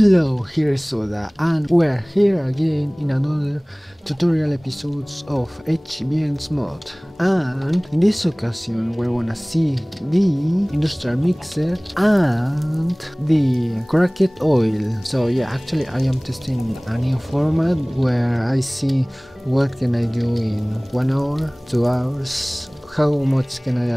Hello, here is Souta and we're here again in another tutorial episodes of HBM's mod and in this occasion we're gonna see the industrial mixer and the cracked oil. So yeah actually I am testing a new format where I see what can I do in one hour, two hours, how much can I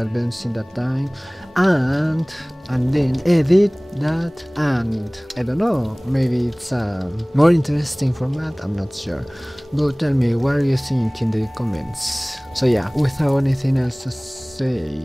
advance in that time and and then edit that and I don't know maybe it's a more interesting format I'm not sure. But tell me what you think in the comments? So yeah without anything else to say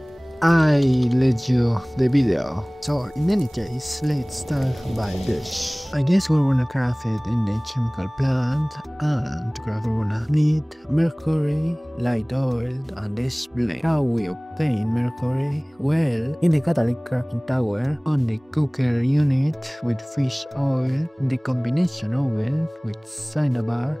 I let you the video. So in any case, let's start by this. I guess we're gonna craft it in the chemical plant and craft we're gonna need mercury, light oil and this blend. How we obtain mercury? Well, in the catalytic cracking tower, on the coker unit with fish oil, the combination oven with cinnabar,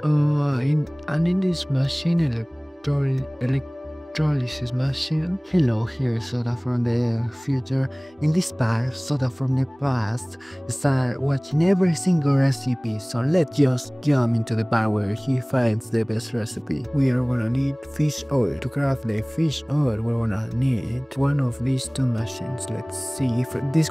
uh, in, and in this machine electro electro electrolysis machine. Hello, here is Souta from the future. In this part, Souta from the past start watching every single recipe, so let's just jump into the part where he finds the best recipe. We are gonna need fish oil. To craft the fish oil, we're gonna need one of these two machines. Let's see if this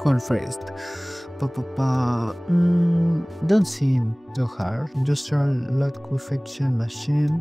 one first. Pa, pa, pa. Mm, don't seem too hard. Industrial liquefaction machine.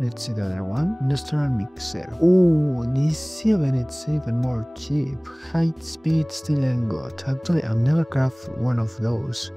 Let's see the other one. Industrial mixer. Oh, this even it's even more cheap. High speed steel good. Actually, I've never crafted one of those.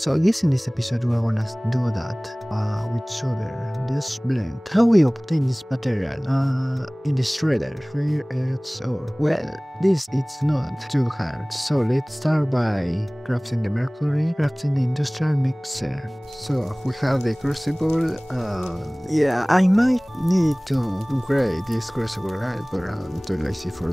So I guess in this episode we're gonna do that uh, with solder, this blend. How we obtain this material? Uh, in the shredder, where it's all. Well, this it's not too hard. So let's start by crafting the mercury, crafting the industrial mixer. So we have the crucible. Uh, yeah, I might need to upgrade this crucible, right? But I'm too lazy for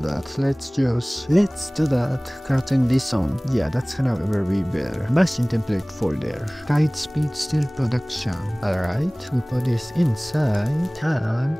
that. Let's just let's do that. Crafting this on. Yeah, that's gonna be better. Machine template High speed steel production. Alright, we put this inside and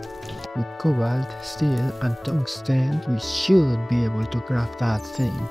with cobalt, steel and tungsten we should be able to craft that thing.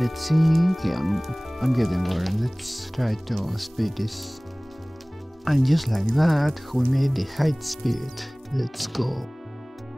Let's see. Okay, I'm, I'm getting more. Let's try to speed this. And just like that, we made the high speed. Let's go.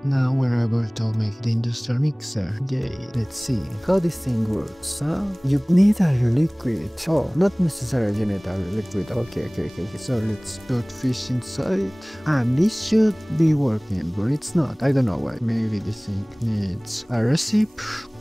Now we're able to make the industrial mixer. Yay, let's see how this thing works. Huh? You need a liquid. Oh, not necessarily you need a liquid. Okay, okay, okay, okay. So let's put fish inside. And this should be working, but it's not. I don't know why. Maybe this thing needs a recipe.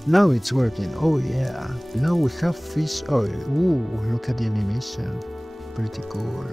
Now it's working. Oh yeah. Now we have fish oil. Ooh, look at the animation. Pretty cool.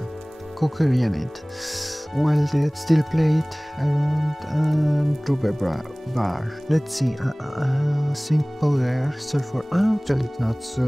Coker unit welded steel plate around and rubber bar. Let's see, uh, uh, zinc powder, sulfur, uh, actually it's not so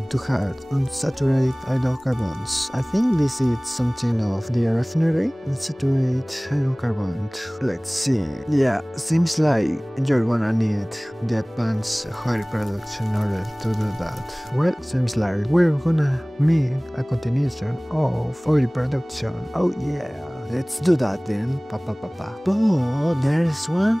too hard. Unsaturated hydrocarbons. I think this is something of the refinery. Unsaturated hydrocarbon. Let's see. Yeah, seems like you're gonna need the advanced oil production in order to do that. Well, seems like we're gonna make a continuation of oil production. Oh yeah. Let's do that then. Pa, pa, pa, pa. But there's one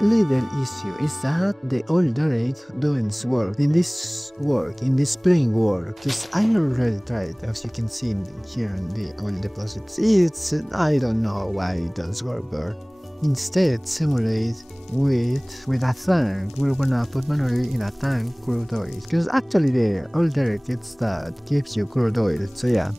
little issue is that the oil derrick doesn't work in this work, in this spring work. Because I already tried, as you can see here in the oil deposits. It's, I don't know why it doesn't work, but instead simulate with with a tank we're gonna put manually in a tank crude oil because actually the oil derrick it's that gives you crude oil so yeah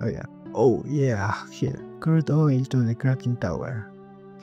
oh yeah oh yeah here crude oil to the cracking tower.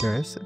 Yes.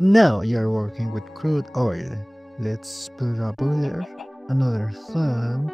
Now you're working with crude oil. Let's put a boiler, another tank.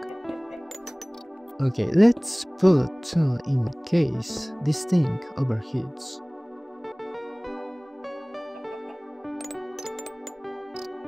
Okay, let's put two in case this thing overheats.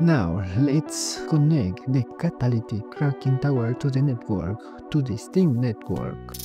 Now let's connect the catalytic cracking tower to the network, to the steam network.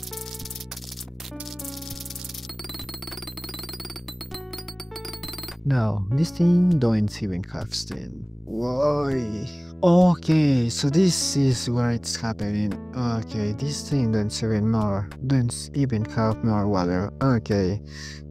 Now, this thing don't even have steam. Why? Okay, so this is where it's happening. Okay, this thing doesn't even more, doesn't even have more water. Okay,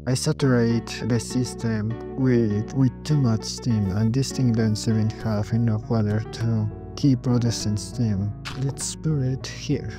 I saturate the system with with too much steam, and this thing doesn't even have enough water to keep producing steam. Let's put it here.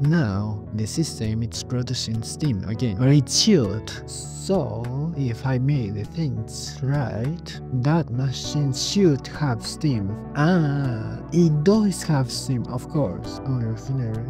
Now the system is producing steam again, or it should. So if I made the things right, that machine should have steam. Ah, it does have steam, of course. On refinery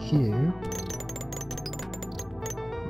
here.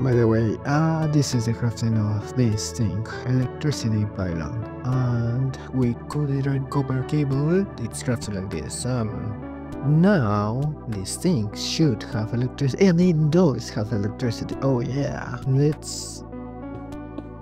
By the way, ah, this is the crafting of this thing, electricity pylon, and we could it on copper cable. It's crafted like this. Um, now, this thing should have electricity, and it does have electricity. Oh yeah, let's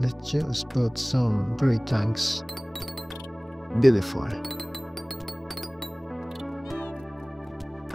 let's just put some three tanks. Beautiful.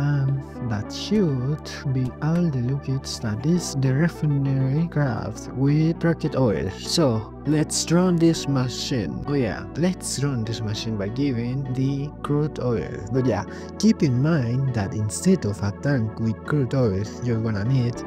And that should be all the liquids that is the refinery craft with rocket oil. So let's run this machine. Oh yeah, let's run this machine by giving the crude oil. But yeah, keep in mind that instead of a tank with crude oil, you're gonna need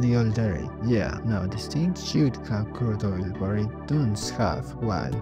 the oil. Yeah, now this thing should have crude oil, but it doesn't have one.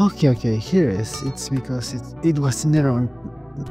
Okay, okay, here is. It's because it, it was in the wrong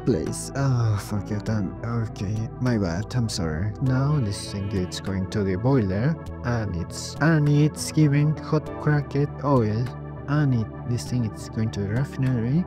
place. Oh, fuck it. I'm, okay, my bad. I'm sorry. Now this thing is going to the boiler, and it's and it's giving hot cracked oil, and it this thing is going to the refinery,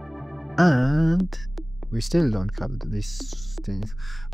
and we still don't have this thing,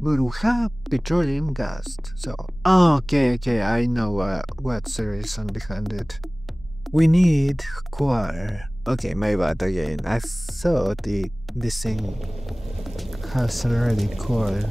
but we have petroleum gas. So okay, okay, I know uh, what's the reason behind it. We need coal. Okay, my bad again. I thought it, this thing has already called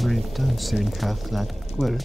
returns in have that well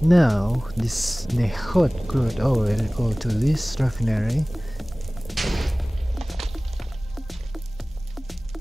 now this the hot crude oil go to this refinery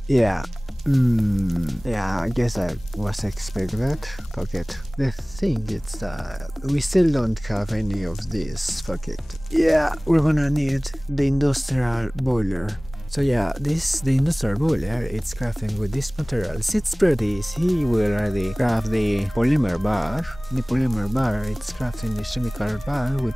yeah mm, yeah I guess I was expecting that fuck it. The thing is that we still don't have any of this. Fuck it. Yeah we're gonna need the industrial boiler so yeah, this the industrial boiler it's crafting with this materials. It's pretty easy. We already craft the polymer bar. The polymer bar it's crafting the chemical bar with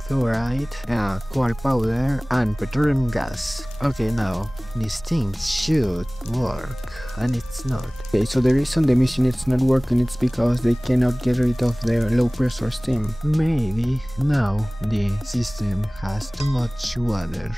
fluoride, uh, coal powder, and petroleum gas. Okay, now this thing should work, and it's not. Okay, so the reason the machine is not working it's because they cannot get rid of their low pressure steam. Maybe now the system has too much water.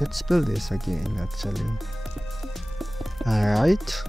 Let's build this again actually. Alright.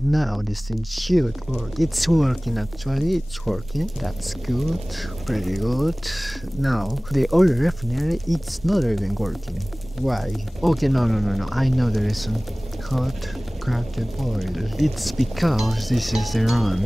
Now this thing should work. It's working actually, it's working. That's good, pretty good. Now the oil refinery it's not even working. Why? Okay, no no no no, I know the reason. Hot cracked oil. It's because this is the run.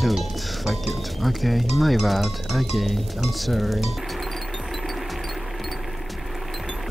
Dude, fuck it. Okay, my bad. Again, I'm sorry.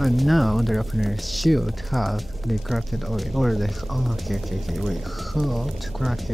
And now the refinery should have the cracked oil or the oh okay okay okay wait hot cracked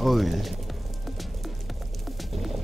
oil.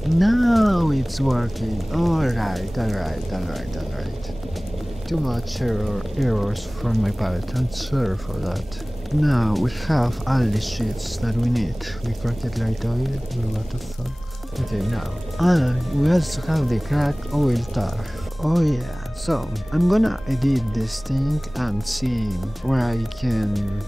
Now it's working. Alright, alright, alright, alright. Too much error errors from my palette, I'm sorry for that. Now we have all the sheets that we need. We cracked light oil, what the fuck? Okay now. And we also have the cracked oil tar. Oh yeah, so I'm gonna edit this thing and see where I can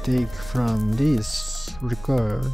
take from this record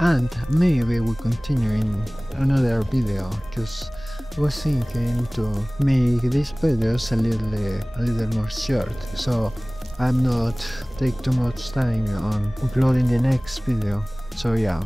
and maybe we'll continue in another video because I was thinking to make these videos a little a little more short. So I'm not take too much time on uploading the next video. So yeah.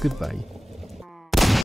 Goodbye